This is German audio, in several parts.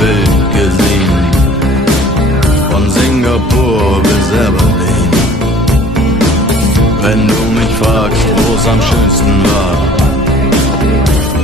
Welt gesehen, von Singapur bis Aberdeen. Wenn du mich fragst, wo es am schönsten war,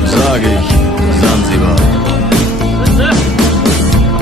sag ich Sansibar.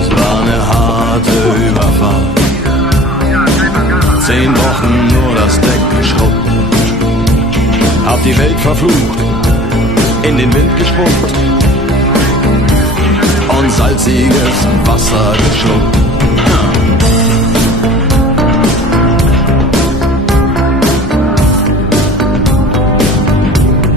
Es war eine harte Überfahrt. Zehn Wochen nur das Deck geschrubbt. Hab die Welt verflucht, in den Wind gespuckt und salziges Wasser geschluckt.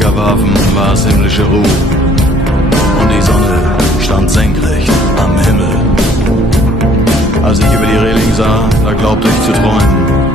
Anker war es himmlische Ruhe und die Sonne stand senkrecht am Himmel. Als ich über die Reling sah, da glaubte ich zu träumen.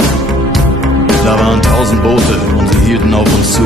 Da waren tausend Boote und sie hielten auf uns zu.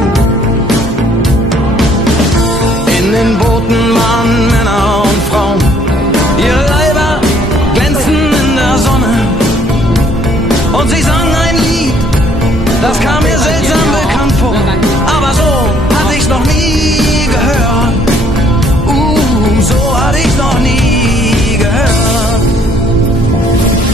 In den Booten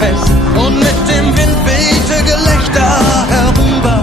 fest und mit dem Wind wehte Gelächter herüber.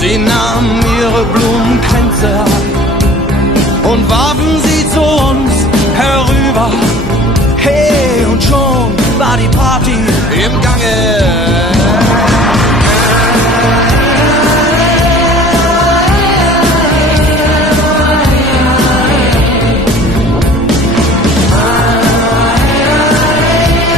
Sie nahmen ihre Blumenkränze ab und warfen sie zu uns herüber. Hey, und schon war die Party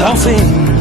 1910.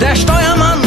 Der Steuermann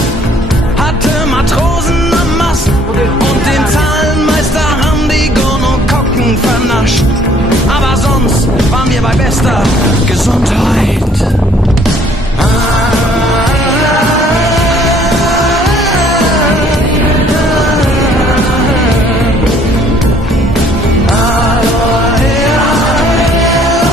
hatte Matrosen am Mast und den Zahlenmeister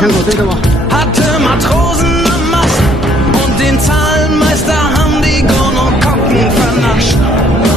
hatte Matrosen am Mast und den Zahlenmeister haben die Gonokokken vernascht.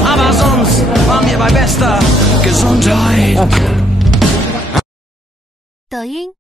Aber sonst waren wir bei bester Gesundheit. 抖音、